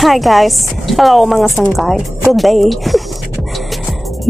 Hi guys! Hello mga sangkay. Good day!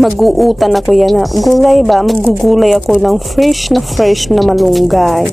Mag-uutan ako yan na gulay ba? Magugulay ako ng fresh na fresh na malunggay.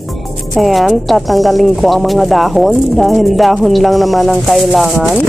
Ayan, tatanggalin ko ang mga dahon dahil dahon lang naman ang kailangan.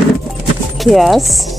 Yes.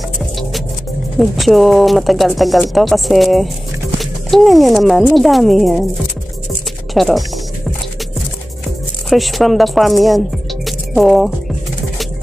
Medyo matagal-tagal to kasi tingnan nyo naman, madami yan. Charot. Fresh from the farm yan. Oo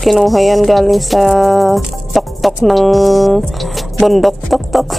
kinuha yan galing sa tok-tok ng bundok. Tok-tok.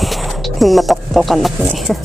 Yung matok-tokan ako na yan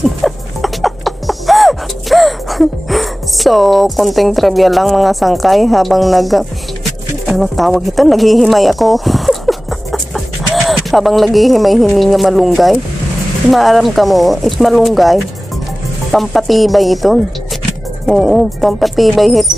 so kunting trivia lang mga sangkay habang nag ano tawag ito? Naghihimay ako. Habang naghihimay hininga malunggay. Maaram ka mo it malunggay pampatibay ito. Oo pampatibay hit.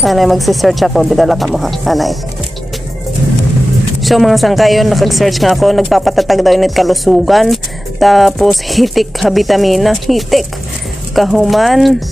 Anay magsisearch ako didala ka mo ha? Anay So mga sangkay yun, nakag-search nga ako, nagpapatatag daw init kalusugan, tapos hitik ha vitamina, hitik, kahuman,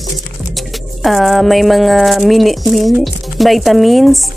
uh, may mga mini, mini, vitamins,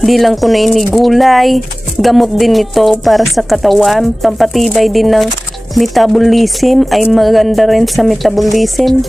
di lang ko na inigulay, gamot din ito para sa katawan, pampatibay din ng metabolism, ay maganda rin sa metabolism,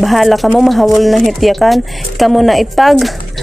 bahala ka mo, mahawol na hityakan, kamo na ipag,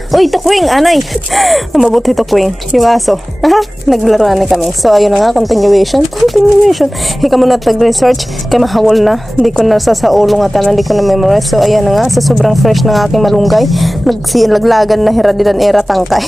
Uy, tukwing, anay. Mabuti tukwing. Yung aso. Aha, naglaruan na kami. So, ayun na nga, continuation. Continuation. Hika mo na pag-research. Kaya mahawol na. Hindi ko na sa ulo nga tanan. Hindi ko na memorize. So, ayan na nga. Sa sobrang fresh ng aking malunggay. Nagsilaglagan na hiradilan era tangkay.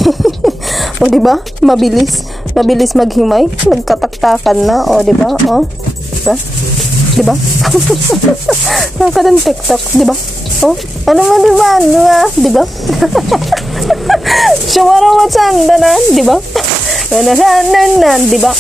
o, di ba? Mabilis. Mabilis maghimay. Nagkataktakan na. O, di ba? O, diba? Diba? Nakakadan TikTok, diba? Oh, ano mo diba? Diba? Diba? Sumara mo sandanan, diba? Nanasanan, diba?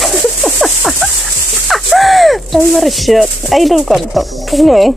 Ay, marisyot. Idol ko to. Anyway,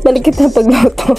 balik kita pagluto.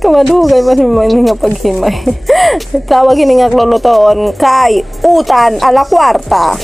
Kamadugay pa si Mani nga paghimay. Tawag ini nga lulutoon kay Utan ala kwarta.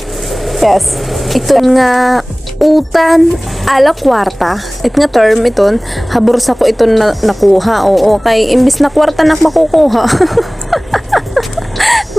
Yes. Ito nga utan ala kwarta. It nga term iton, habursa ko ito na, nakuha. Oo, kay imbis na kwarta nak makukuha.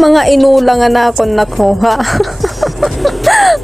Mga inula nga na ako nakuha.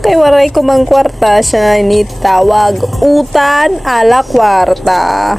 kay waray ko mang kwarta siya ni tawag utan ala kwarta.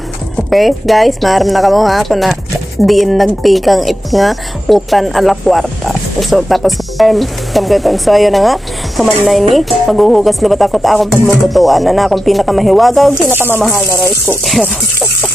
Okay, guys, maaram na kamo ha ako na diin nagpikang it nga utan ala kwarta. So, tapos term, kamgaton. So, ayun na nga, human na ini, maghuhugas libat ako akong paglulutuan na na akong pinakamahiwaga o pinakamamahal na rice cooker.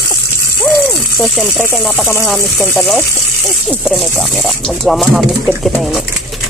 so, siyempre, kay napakamahamis kong talos. Eh, siyempre, may camera. Magmamahamis kod kita ini.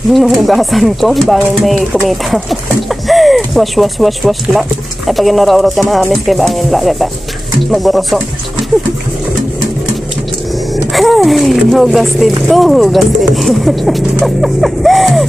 Hinuhugasan ko, bangin may kumita. wash, wash, wash, wash la. Ay, pag inaraurot ka mahamis kay bangin la, gata. Maguroso. Hugas dito, hugas dito.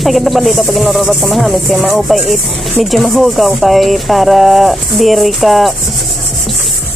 Nakita pa dito pag inururot ka mahamis kaya maupay it medyo mahugaw kay para diri ka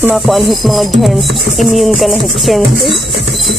makuan hit mga germs immune ka na hit germs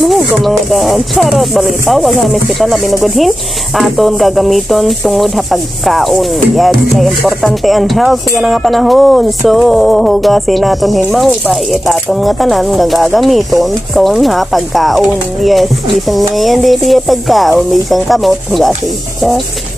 mahugaw mga daan charot balita wagamis kita na binugudhin aton gagamiton tungod ha pagkaon yan kay importante ang health yan nga panahon so hugasin naton hin maupay it aton nga tanan gagamiton kaon ha pagkaon yes bisan niya yan diri pagkaon bisan kamot hugasin yes.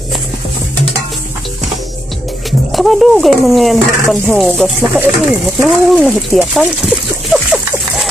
Kamadugay mga yan panhugas. Nakaiinit. Nahuli na hitiyakan.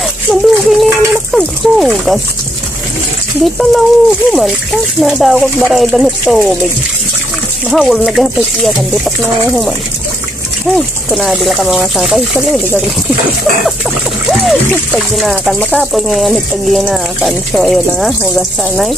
Madugay na yan nakaghugas. Di pa nahuhuman ka. Nadakot baray damit tubig. Mahawal na gahapit iyakan. Di pa nahuhuman. Ay, ito na dila ka mga sangkay. Sa luli ka Pag ginakan. Makapoy ngayon pag ginakan. So, ayun na nga. Hugas sanay.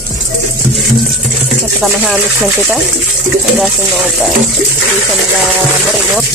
Napakamahamis man kita. Hugasin mo pa. Bisa na marinot.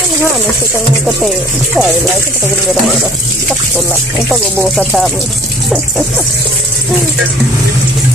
Mahamis kita ng kate. Ay, like ito kagandira ito. Sakto lang. Ang pag-ubusa sa amin.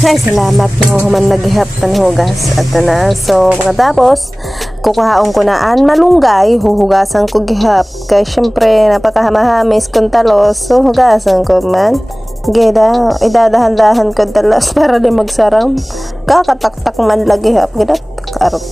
Ay, salamat mo human naghihap tan hugas. At na. So, pagkatapos, kukuhaon ko naan malunggay, huhugasan ko gihap. Kaya syempre, napakahamahamis kong talos. So, hugasan ko man. Geda, idadahan-dahan ko talos para di magsarang. Kakataktak man lagi hap. Geda, karot.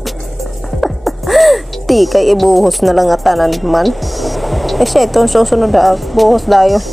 Ti, kay ibuhos na lang atanan man. Eh, siya, itong susunod na. Buhos dayo.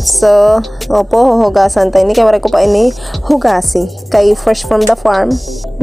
So, opo, hugasan tayo. Ni wala ko pa ini hugasi. Kay fresh from the farm.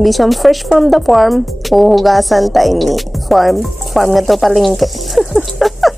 Bisang fresh from the farm, huhugasan tayo ni farm. Farm nga to palingke.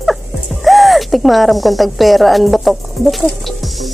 Tikmaram kong tagperaan, butok. Butok.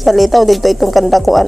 Salitaw dito itong kandakuan.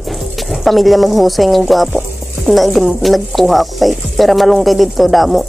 Pamilya maghusay ng gwapo. Nag, nagkuha ako kay. Pero malunggay dito, damo.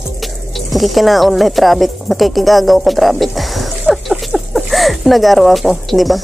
Nakikinaon lahat rabbit. Nakikigagaw ko rabbit. Nag-araw ako, di ba?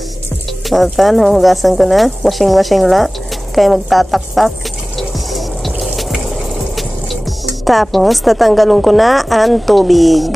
Matan, huhugasan ko na. Washing-washing la. Kaya magtataktak. Tapos, tatanggalon ko na ang tubig.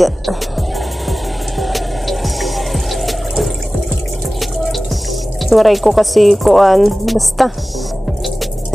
Waray ko kasi kuan. Basta.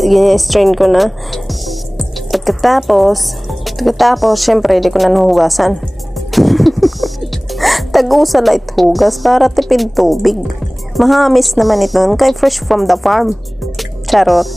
Gini-strain ko na. Pagkatapos, pagkatapos, syempre, di ko na nahugasan. Tagusa light hugas para tipid tubig. Mahamis naman ito. Kay fresh from the farm. Charot.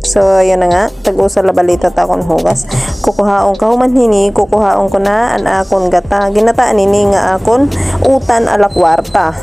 So, yun na nga. Tagusa labalita ta akong hugas. Kukuhaon ka human hini. Kukuhaon ko na an akon gata. Ginataan nini nga akon utan ala kwarta.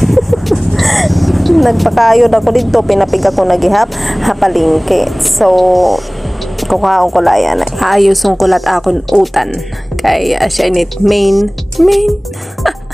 Nagpakayod ako dito. Pinapig ako nagihap. Hapalingke. So, kukuhaon ko layan. Ayos yung kulat akon utan. Kay asyanit main. Main.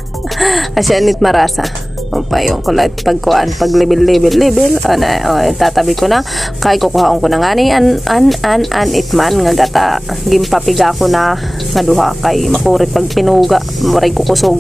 asyanit marasa. pa yung kulat pagkuan pag level level level ana o tatabi ko na kay kukuhaon ko na nga ni an an an an itman nga gata gimpapiga ko na nga duha kay makurit pag pinuga maray ko kusog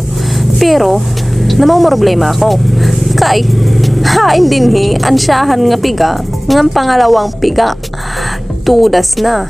pero namang problema ako kay hain din hi ansyahan nga piga nga pangalawang piga tudas na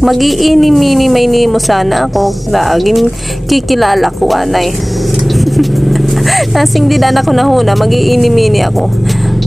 magiini-mini may nimo sana ako laging kikilala ko anay Nasing di na ako nahuna, magiini-mini ako.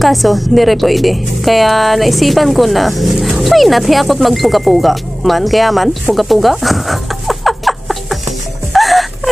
Kaso, dire pwede. Kaya naisipan ko na, why not, hey ako't magpuga-puga. Man, kaya man, puga-puga.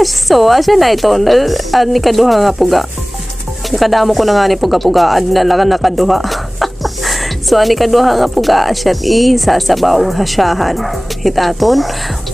so, asya na ito. Ni kaduha nga puga. Nakadamo ko na nga ni puga-puga. Ad na lang nakaduha. so, ani kaduha nga puga, asya isasabaw hasyahan. Hitaton,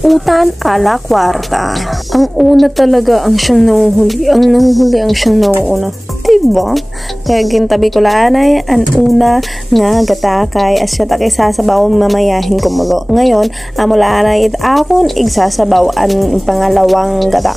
utan ala kwarta. Ang una talaga ang siyang nahuhuli. Ang nahuhuli ang siyang nauuna. Diba? Kaya gintabi ko laanay, ang una nga gatakay asya takay sasabaw mamayahin ko mulo. Ngayon, amo laanay it akon igsasabaw ang pangalawang gata.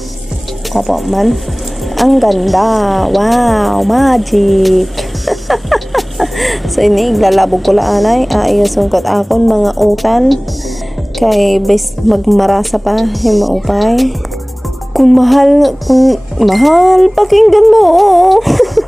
Opo man. Ang ganda. Wow, magic. so ini iglalabog ko laanay. Aayusun ko akon mga utan kay bes magmarasa pa yung maupay kung mahal kung mahal pakinggan mo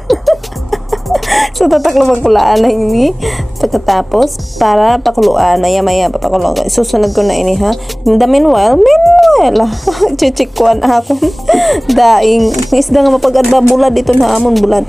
so tatakloban ko laan na ini pagkatapos para pakuluan na yamaya papakulo. Susunod ko na ini ha? The meanwhile meanwhile chichik ko ako. Daing. Isda nga mapag-adba bulad ito na amon bulad.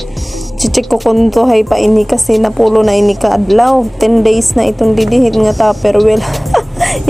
Chichik ko kung to hay pa ini kasi napulo na ini ka adlaw. 10 days na itong didihit nga ta pero well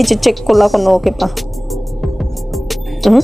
i-check ko lang kung okay pa. Hmm?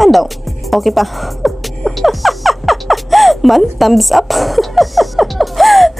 andaw. Okay pa man thumbs up.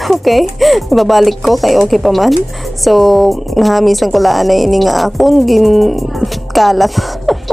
Okay babalik ko kay okay pa man. So nahamisan ko laan na ini nga akong gin kalat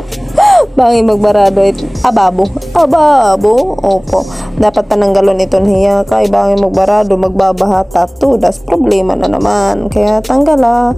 bangi magbarado it ababo. Ababo opo. Dapat pananggalon ito niya kay bangi magbarado magbabahata to. Das problema na naman. Kaya tanggala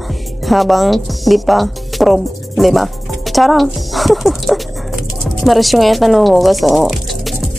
habang di pa problema. Chara maras yung nga tanong ko so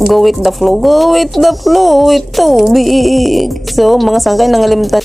go with the flow go with the flow with tubig. So mga sangkay nangalimtan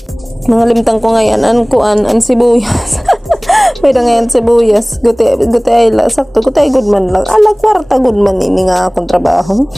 nangalimtan ko ngayon an kuan an sibuyas. May na ngayon sibuyas. Guti guti ay la sakto guti ay good man lang. Ala kwarta good man ini nga akong trabaho.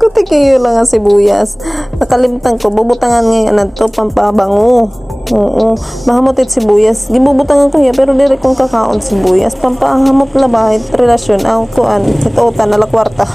Guti kayo lang ang sibuyas. Nakalimtan ko bubutangan ngayon na to pampabango Oo. Mahamotit sibuyas. Gibubutangan ko ya pero dire kong kakaon sibuyas. Pampahamot na ba? Relasyon ang kuan. Ito ta na kwarta.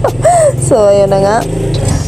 so ayun na nga.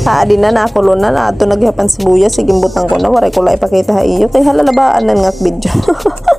Aadi na nakulo na na ato naghapan sibuyas. Sige butang ko na. Waray ko lang ipakita ha iyo. Kay halalabaan na nga video.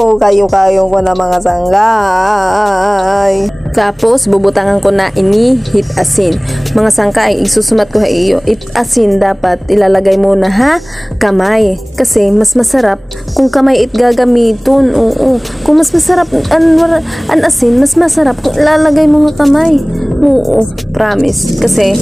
Oo, kayo-kayo ko na mga sanggay. Tapos, bubutangan ko na ini hit asin. Mga sangkay, isusumat ko ha iyo. It asin dapat ilalagay muna ha, kamay. Kasi mas masarap kung kamay it gagamiton. Oo. Kung mas masarap an, an asin, mas masarap kung ilalagay mo ha kamay. Oo, promise. Kasi,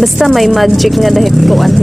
basta may magic nga dahil ko ang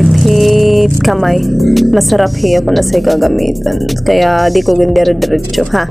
kamay. Masarap hiya ko na sa gagamitan. Kaya, di ko gandere-diretso, ha?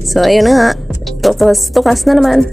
So, ayun na nga. Tukas, tukas na naman.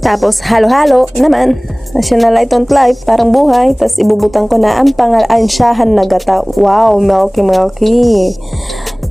Tapos, halo-halo naman. National Light on Life, parang buhay. Tapos, ibubutan ko na ang pangalansyahan na gata. Wow, milky milky.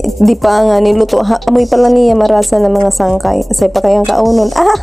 Di pa nga niluto. Ha, amoy pala niya marasa ng mga sangkay. Kasi pa kayang kaunon. Ah!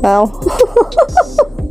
Wow.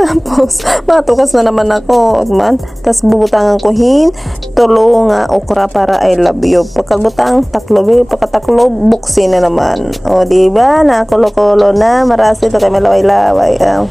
Tapos, matukas na naman ako, man. Tapos, bubutangan ko hin, tulo nga okra para I love you. Pagkabutang, taklob, pagkataklob, buksi na naman. O, di ba? Nakulo-kulo na, marasi ito kay malaway-laway. Ah.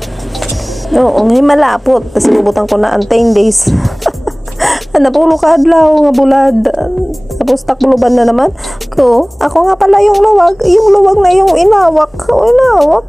Oo, ngayon malapot. Tapos, bubutang ko na ang 10 days. Napulo ka nga bulad. Tapos takbuloban na naman. Ko, ako nga pala yung luwag. Yung luwag na yung inawak. Inawak.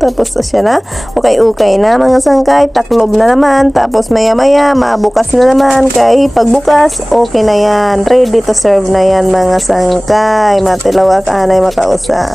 Tapos siya na, okay-okay na mga sangkay, taklob na naman. Tapos maya-maya, mabukas na naman. Kay pagbukas, okay na yan. Ready to serve na yan mga sangkay. Matilawak, anay makausa.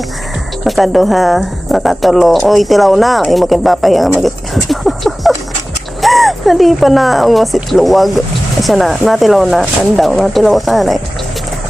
Makaduha, makatulo. Oy, tilaw na. Imo kay papahiya nga magit. Hindi pa na umasit luwag. Siya na, natilaw na. Andaw, natilaw ka anay.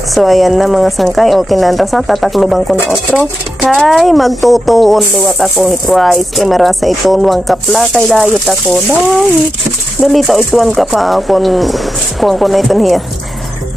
So, ayan na mga sangkay. Okay na ang rasa. Tatakluban ko na otro. Kay, magtutuon liwat ako hit rice. Kay marasa ito. Nuwang kapla. Kay dayot ako. Dayot. Dalita, ituan ka pa ako. Kuhan ko na ito niya.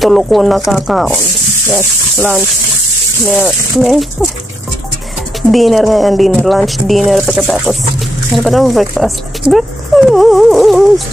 Tulo ko na kakaon. Yes, lunch. Meal. Meal. Dinner ngayon. Dinner. Lunch, dinner. Pagkatapos. Ano pa daw? Breakfast. Breakfast.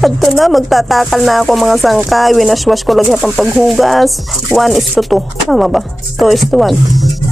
At ito na, magtatakal na ako mga sangkay. Winashwash ko lagi pang paghugas. 1 is to 2. Tama ba? 2 is to 1.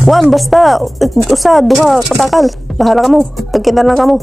1, basta. Usa, duha, katakal. Bahala ka mo. Pagkita lang ka mo.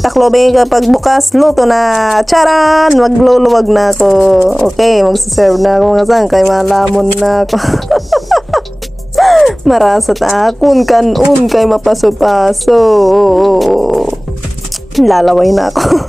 Taklobe ka pagbukas, luto na. Charan! Magluluwag na ako. Okay, magsaserve na ako mga sangkay. Malamon na ako. Marasat akon kanon kay mapaso-paso. Lalaway na ako.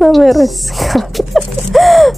Mameres ka.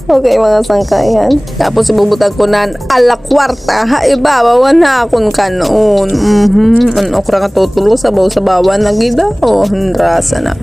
okay, mga sangkayan. Tapos ibubutag ko na ala kwarta. Ha, ibabaw na akon kanon. Mhm. Ano okra ka tutulo sa baw sa bawan na gida. Oh, rasa na.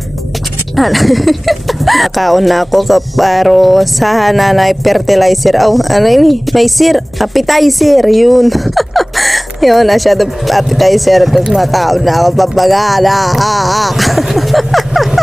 Nakaon na ako ka paro sa fertilizer. Oh, ano ini? May sir. Appetizer. Yun. yun na siya. Appetizer. Tapos makaon na ako. Papagana. Ah, ah.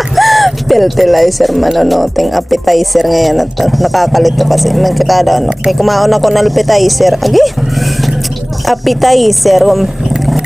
fertilizer manonoting. Appetizer ngayon at nakakalito kasi man kita daw no kay kumaon ako ng appetizer. Agi! Appetizer um,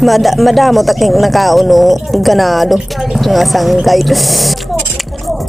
mada, madamo taking nakauno ganado. Nga sangkay.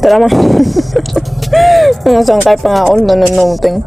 Tara ma. Mga sangkay pangaon manonoting.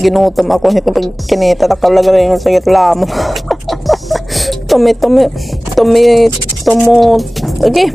Ginutom ako ito pag kinita takalagay yung sagit lamo. Tumi tumi tumi tumo okay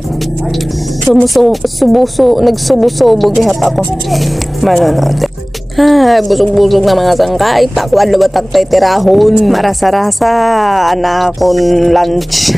sumuso subuso nagsubo-subo gihat ako manonood Ay, busog-busog na mga sangkay. Takwan na batak tay tirahon. Marasa-rasa. Anakon lunch.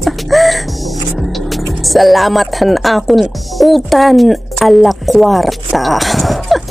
Salamat han akon utan ala kwarta.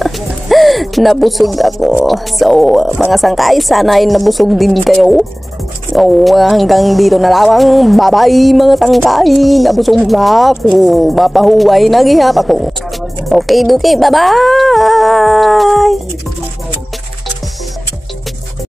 nabusog ako. So, mga sangkay, sana ay nabusog din kayo. O hanggang dito na lawang. Bye-bye mga sangkay. Nabusog na ako. Mapahuway na gihap ako. Okay, Duki. Bye-bye!